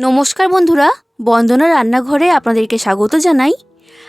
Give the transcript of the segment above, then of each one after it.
নমস্কার বন্ধুরা, বন্দনা রান্নাঘরে আপনাদেরকে স্বাগত জানাই।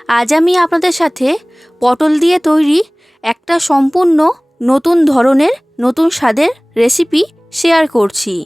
আজ আমি আপনাদের সাথে পটল দিয়ে তৈরি একটা সম্পূর্ণ নতুন ধরনের, নতুন স্বাদের রেসিপি শেয়ার করছি।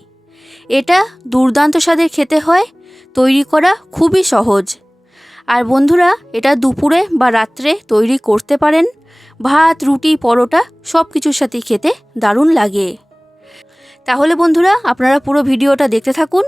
এটা দুর্দান্ত স্বাদের খেতে হয়, তৈরি করা খুবই সহজ। আর বন্ধুরা, এটা দুপুরে বা রাত্রে তৈরি করতে পারেন। ভাত, রুটি, পরোটা সব কিছুর সাথে খেতে দারুণ লাগে। তাহলে বন্ধুরা, আপনারা পুরো ভিডিওটা দেখতে থাকুন।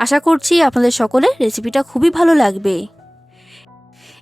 আশা করছি আপনাদের সকলের রেসিপিটা খুবই ভালো লাগবে।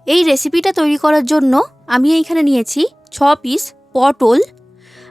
এই রেসিপিটা তৈরি করার জন্য আমি এইখানে নিয়েছি ছ পিস পটল,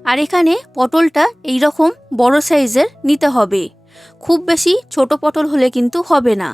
আর এখানে পটলটা এই রকম বড় সাইজের নিতে হবে। খুব বেশি ছোট পটল হলে কিন্তু হবে না।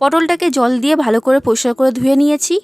পটলটাকে জল দিয়ে ভালো করে পরিষ্কার করে ধুয়ে নিয়েছি।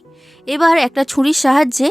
এবার একটা ছুরির সাহায্যে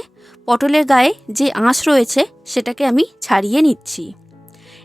পটলের গায়ে যে আঁশ রয়েছে সেটাকে আমি ছাড়িয়ে নিচ্ছি।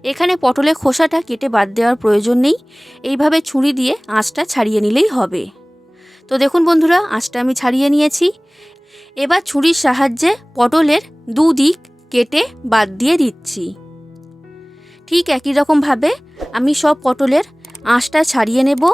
এখানে পটলের খোসাটা কেটে বাদ দেওয়ার প্রয়োজন নেই। এইভাবে ছুরি দিয়ে আঁচটা ছাড়িয়ে নিলেই হবে। তো দেখুন বন্ধুরা, আঁচটা আমি ছাড়িয়ে নিয়েছি। এবার ছুরির সাহায্যে পটলের দুদিক কেটে বাদ দিয়ে দিচ্ছি। ঠিক একই রকমভাবে আমি সব পটলের আঁশটা ছাড়িয়ে নেব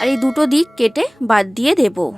আর এই দুটো দিক কেটে বাদ দিয়ে দেব।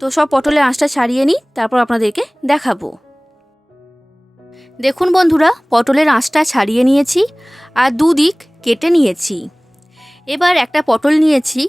তো সব পটলের আঁশটা ছাড়িয়ে নিই, তারপর আপনাদেরকে দেখাবো। দেখুন বন্ধুরা, পটলের আঁশটা ছাড়িয়ে নিয়েছি আর দুদিক কেটে নিয়েছি। এবার একটা পটল নিয়েছি,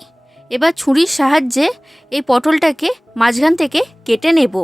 এবার ছুরির সাহায্যে এই পটলটাকে মাঝখান থেকে কেটে নেব।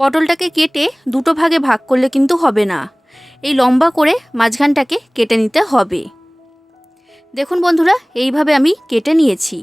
পটলটাকে কেটে দুটো ভাগে ভাগ করলে কিন্তু হবে না, এই লম্বা করে মাঝখানটাকে কেটে নিতে হবে। দেখুন বন্ধুরা, এইভাবে আমি কেটে নিয়েছি।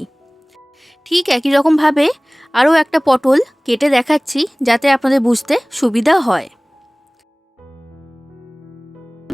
ঠিক একই রকমভাবে আরও একটা পটল কেটে দেখাচ্ছি, যাতে আপনাদের বুঝতে সুবিধা হয়।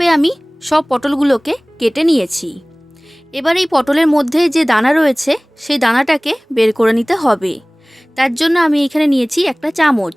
এভাবে আমি সব পটলগুলোকে কেটে নিয়েছি। এবার এই পটলের মধ্যে যে দানা রয়েছে, সেই দানাটাকে বের করে নিতে হবে। তার জন্য আমি এখানে নিয়েছি একটা চামচ।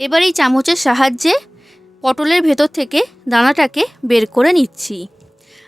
এবার এই চামচের সাহায্যে পটলের ভেতর থেকে দানাটাকে বের করে নিচ্ছি।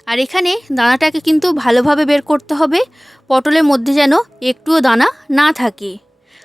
আর এখানে দানাটাকে কিন্তু ভালোভাবে বের করতে হবে, পটলের মধ্যে যেন একটুও দানা না থাকে।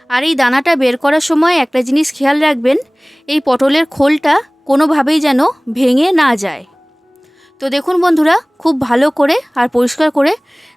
আর এই দানাটা বের করার সময় একটা জিনিস খেয়াল রাখবেন, এই পটলের খোলটা কোনোভাবেই যেন ভেঙে না যায়। তো দেখুন বন্ধুরা, খুব ভালো করে আর পরিষ্কার করে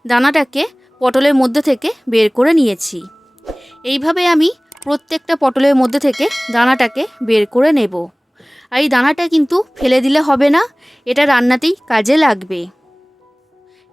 দানাটাকে পটলের মধ্যে থেকে বের করে নিয়েছি। এইভাবে আমি প্রত্যেকটা পটলের মধ্যে থেকে দানাটাকে বের করে নেব। আর এই দানাটা কিন্তু ফেলে দিলে হবে না, এটা রান্নাতেই কাজে লাগবে।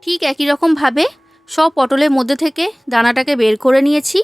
ঠিক একই রকমভাবে সব পটলের মধ্যে থেকে দানাটাকে বের করে নিয়েছি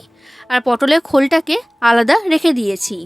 আর পটলের খোলটাকে আলাদা রেখে দিয়েছি।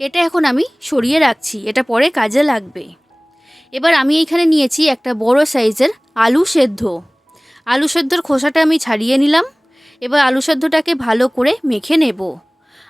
এটা এখন আমি সরিয়ে রাখছি, এটা পরে কাজে লাগবে। এবার আমি এখানে নিয়েছি একটা বড় সাইজের আলু সেদ্ধ। আলু সেদ্ধর খোসাটা আমি ছাড়িয়ে নিলাম, এবার আলু সেদ্ধটাকে ভালো করে মেখে নেব।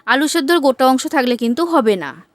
আলু সেদ্ধর গোটা অংশ থাকলে কিন্তু হবে না।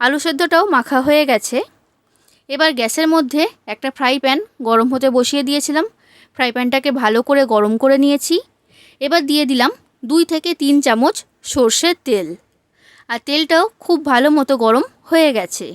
আলু সেদ্ধটাও মাখা হয়ে গেছে। এবার গ্যাসের মধ্যে একটা ফ্রাই প্যান গরম হতে বসিয়ে দিয়েছিলাম। ফ্রাই প্যানটাকে ভালো করে গরম করে নিয়েছি। এবার দিয়ে দিলাম দুই থেকে তিন চামচ সর্ষের তেল। আর তেলটাও খুব ভালো মতো গরম হয়ে গেছে।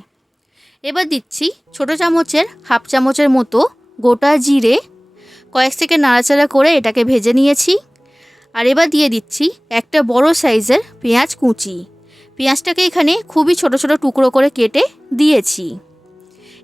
এবার দিচ্ছি ছোট চামচের হাফ চামচের মতো গোটা জিরে। কয়েক সেকেন্ড নাড়াচাড়া করে এটাকে ভেজে নিয়েছি। আর এবার দিয়ে দিচ্ছি একটা বড় সাইজের পেঁয়াজ কুচি। পেঁয়াজটাকে এখানে খুবই ছোট ছোট টুকরো করে কেটে দিয়েছি।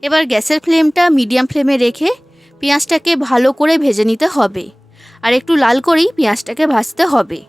এবার গ্যাসের ফ্লেমটা মিডিয়াম ফ্লেমে রেখে পেঁয়াজটাকে ভালো করে ভেজে নিতে হবে। আর একটু লাল করেই পেঁয়াজটাকে ভাজতে হবে।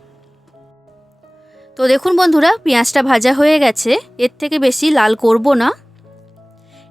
তো দেখুন বন্ধুরা, পেঁয়াজটা ভাজা হয়ে গেছে। এর থেকে বেশি লাল করব না।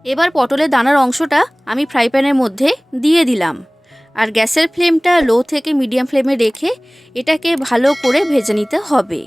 এবার পটলের দানার অংশটা আমি ফ্রাই প্যানের মধ্যে দিয়ে দিলাম। আর গ্যাসের ফ্লেমটা লো থেকে মিডিয়াম ফ্লেমে রেখে এটাকে ভালো করে ভেজে নিতে হবে।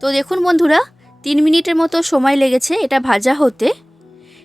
তো দেখুন বন্ধুরা, তিন মিনিটের মতো সময় লেগেছে এটা ভাজা হতে।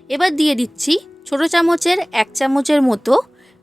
এবার দিয়ে দিচ্ছি ছোটো চামচের এক চামচের মতো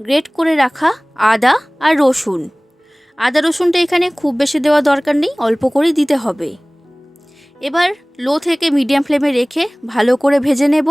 গ্রেট করে রাখা আদা আর রসুন। আদা রসুনটা এখানে খুব বেশি দেওয়া দরকার নেই, অল্প করেই দিতে হবে। এবার লো থেকে মিডিয়াম ফ্লেমে রেখে ভালো করে ভেজে নেব,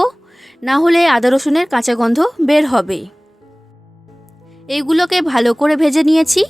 না হলে আদা রসুনের কাঁচা গন্ধ বের হবে। এইগুলোকে ভালো করে ভেজে নিয়েছি।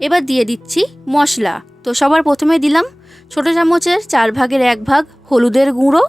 এবার দিয়ে দিচ্ছি মশলা। তো সবার প্রথমে দিলাম ছোটো চামচের চার ভাগের এক ভাগ হলুদের গুঁড়ো।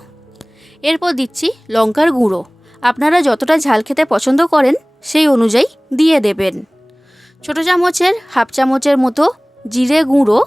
এরপর দিচ্ছি লঙ্কার গুঁড়ো। আপনারা যতটা ঝাল খেতে পছন্দ করেন, সেই অনুযায়ী দিয়ে দেবেন। ছোটো চামচের হাফ চামচের মতো জিরে গুঁড়ো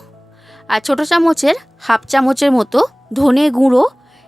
আর ছোটো চামচের হাফ চামচের মতো ধনে গুঁড়ো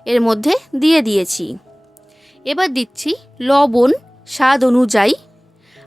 এর মধ্যে দিয়ে দিয়েছি। এবার দিচ্ছি লবণ স্বাদ অনুযায়ী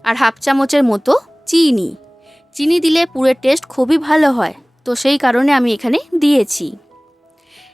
আর হাফ চামচের মতো চিনি। চিনি দিলে পুরের টেস্ট খুবই ভালো হয়, তো সেই কারণে আমি এখানে দিয়েছি।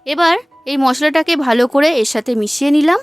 এবার এই মশলাটাকে ভালো করে এর সাথে মিশিয়ে নিলাম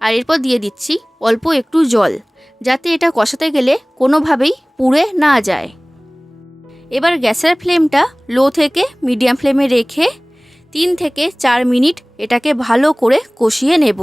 আর এরপর দিয়ে দিচ্ছি অল্প একটু জল। যাতে এটা কষাতে গেলে কোনোভাবেই পুড়ে না যায়। এবার গ্যাসের ফ্লেমটা লো থেকে মিডিয়াম ফ্লেমে রেখে তিন থেকে চার মিনিট এটাকে ভালো করে কষিয়ে নেব।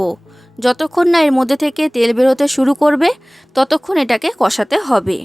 যতক্ষণ না এর মধ্যে থেকে তেল বেরোতে শুরু করবে, ততক্ষণ এটাকে কষাতে হবে।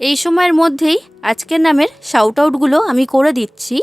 এই সময়ের মধ্যেই আজকের নামের শাউট আউটগুলো আমি করে দিচ্ছি।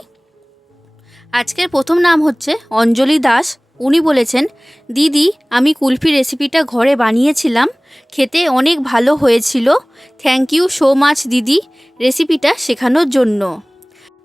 আজকের প্রথম নাম হচ্ছে অঞ্জলি দাস। উনি বলেছেন, দিদি, আমি কুলফি রেসিপিটা ঘরে বানিয়েছিলাম, খেতে অনেক ভালো হয়েছিল। থ্যাংক ইউ সো মাচ দিদি রেসিপিটা শেখানোর জন্য।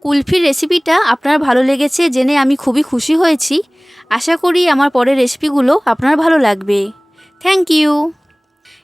কুলফির রেসিপিটা আপনার ভালো লেগেছে জেনে আমি খুবই খুশি হয়েছি। আশা করি আমার পরের রেসিপিগুলো আপনার ভালো লাগবে। থ্যাংক ইউ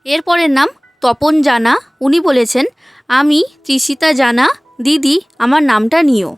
এরপরের নাম তপন জানা। উনি বলেছেন, আমি তৃষিতা জানা। দিদি, আমার নামটা নিও।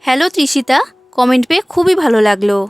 হ্যালো তৃষিতা কমেন্ট পেয়ে খুবই ভালো লাগল।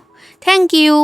থ্যাংক ইউ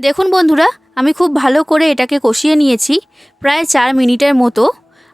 দেখুন বন্ধুরা, আমি খুব ভালো করে এটাকে কষিয়ে নিয়েছি, প্রায় চার মিনিটের মতো,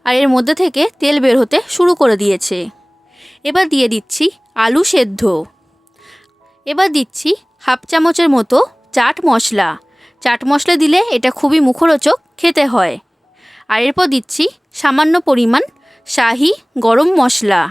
আর এর মধ্যে থেকে তেল বের হতে শুরু করে দিয়েছে। এবার দিয়ে দিচ্ছি আলু সেদ্ধ। এবার দিচ্ছি হাফ চামচের মতো চাট মশলা। চাট মশলা দিলে এটা খুবই মুখরোচক খেতে হয়। আর এরপর দিচ্ছি সামান্য পরিমাণ শাহি গরম মশলা।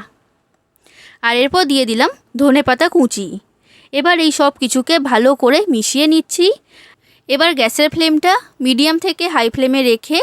আর এরপর দিয়ে দিলাম ধনে পাতা কুচি। এবার এই সব কিছুকে ভালো করে মিশিয়ে নিচ্ছি। এবার গ্যাসের ফ্লেমটা মিডিয়াম থেকে হাই ফ্লেমে রেখে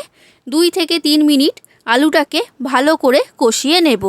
দুই থেকে তিন মিনিট আলুটাকে ভালো করে কষিয়ে নেব।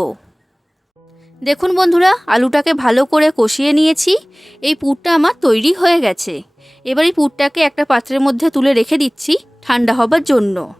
দেখুন বন্ধুরা, আলুটাকে ভালো করে কষিয়ে নিয়েছি। এই পুরটা আমার তৈরি হয়ে গেছে। এবার এই পুরটাকে একটা পাত্রের মধ্যে তুলে রেখে দিচ্ছি ঠান্ডা হবার জন্য।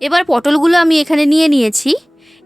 এবার পটলগুলো আমি এখানে নিয়ে নিয়েছি।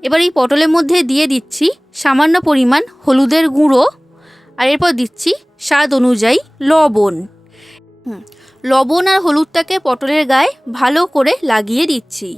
এবার এই পটলের মধ্যে দিয়ে দিচ্ছি সামান্য পরিমাণ হলুদের গুঁড়ো আর এরপর দিচ্ছি স্বাদ অনুযায়ী লবণ। লবণ আর হলুদটাকে পটলের গায়ে ভালো করে লাগিয়ে দিচ্ছি।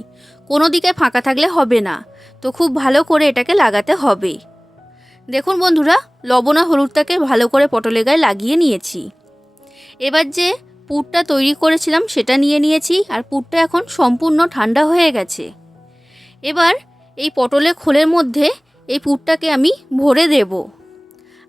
কোনো দিকে ফাঁকা থাকলে হবে না, তো খুব ভালো করে এটাকে লাগাতে হবে। দেখুন বন্ধুরা, লবণ আর হলুদটাকে ভালো করে পটলের গায়ে লাগিয়ে নিয়েছি। এবার যে পুরটা তৈরি করেছিলাম সেটা নিয়ে নিয়েছি আর পুরটা এখন সম্পূর্ণ ঠান্ডা হয়ে গেছে। এবার এই পটলের খোলের মধ্যে এই পুরটাকে আমি ভরে দেব।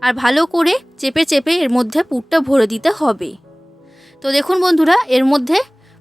আর ভালো করে চেপে চেপে এর মধ্যে পুরটা ভরে দিতে হবে। তো দেখুন বন্ধুরা, এর মধ্যে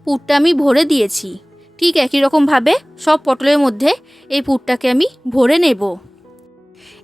পুরটা আমি ভরে দিয়েছি। ঠিক একই রকমভাবে সব পটলের মধ্যে এই পুরটাকে আমি ভরে নেব।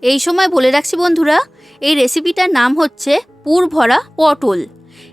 এই সময় বলে রাখছি বন্ধুরা, এই রেসিপিটার নাম হচ্ছে পুর ভরা পটল।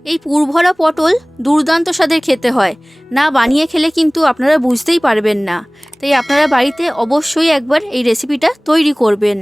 এই পুর ভরা পটল দুর্দান্ত স্বাদের খেতে হয়। না বানিয়ে খেলে কিন্তু আপনারা বুঝতেই পারবেন না। তাই আপনারা বাড়িতে অবশ্যই একবার এই রেসিপিটা তৈরি করবেন।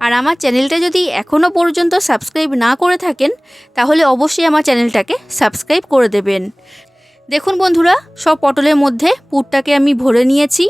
আর আমার চ্যানেলটা যদি এখনও পর্যন্ত সাবস্ক্রাইব না করে থাকেন, তাহলে অবশ্যই আমার চ্যানেলটাকে সাবস্ক্রাইব করে দেবেন। দেখুন বন্ধুরা, সব পটলের মধ্যে পুরটাকে আমি ভরে নিয়েছি।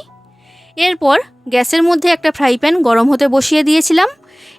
এরপর গ্যাসের মধ্যে একটা ফ্রাই প্যান গরম হতে বসিয়ে দিয়েছিলাম।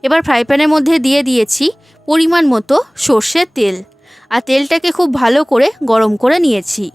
এবার ফ্রাই প্যানের মধ্যে দিয়ে দিয়েছি পরিমাণ মতো সর্ষের তেল। আর তেলটাকে খুব ভালো করে গরম করে নিয়েছি।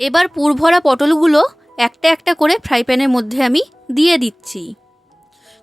এবার পুর ভরা পটলগুলো একটা একটা করে ফ্রাই প্যানের মধ্যে আমি দিয়ে দিচ্ছি।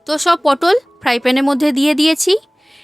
তো সব পটল ফ্রাই প্যানের মধ্যে দিয়ে দিয়েছি।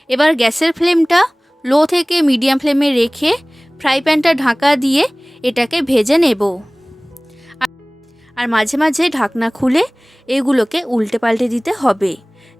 এবার গ্যাসের ফ্লেমটা লো থেকে মিডিয়াম ফ্লেমে রেখে ফ্রাই প্যানটা ঢাকা দিয়ে এটাকে ভেজে নেব। আর মাঝে মাঝে ঢাকনা খুলে এগুলোকে উল্টে পাল্টে দিতে হবে,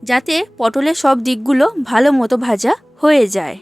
যাতে পটলের সব দিকগুলো ভালো মতো ভাজা হয়ে যায়।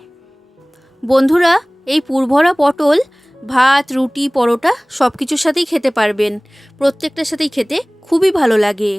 বন্ধুরা, এই পুরভরা পটল, ভাত, রুটি, পরোটা সব কিছুর সাথেই খেতে পারবেন। প্রত্যেকটার সাথেই খেতে খুবই ভালো লাগে।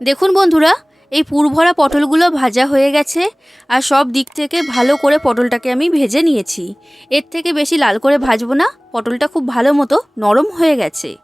দেখুন বন্ধুরা এই পুরভরা পটলগুলো ভাজা হয়ে গেছে আর সব দিক থেকে ভালো করে পটলটাকে আমি ভেজে নিয়েছি। এর থেকে বেশি লাল করে ভাজবো না, পটলটা খুব ভালো মতো নরম হয়ে গেছে।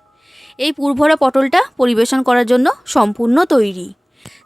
এই পুরভরা পটলটা পরিবেশন করার জন্য সম্পূর্ণ তৈরি।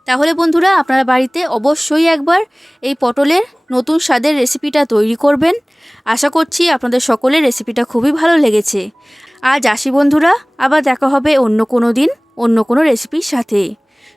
তাহলে বন্ধুরা, আপনারা বাড়িতে অবশ্যই একবার এই পটলের নতুন স্বাদের রেসিপিটা তৈরি করবেন। আশা করছি আপনাদের সকলের রেসিপিটা খুবই ভালো লেগেছে। আজ আসি বন্ধুরা, আবার দেখা হবে অন্য কোনো দিন, অন্য কোনো রেসিপির সাথে।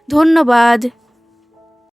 ধন্যবাদ।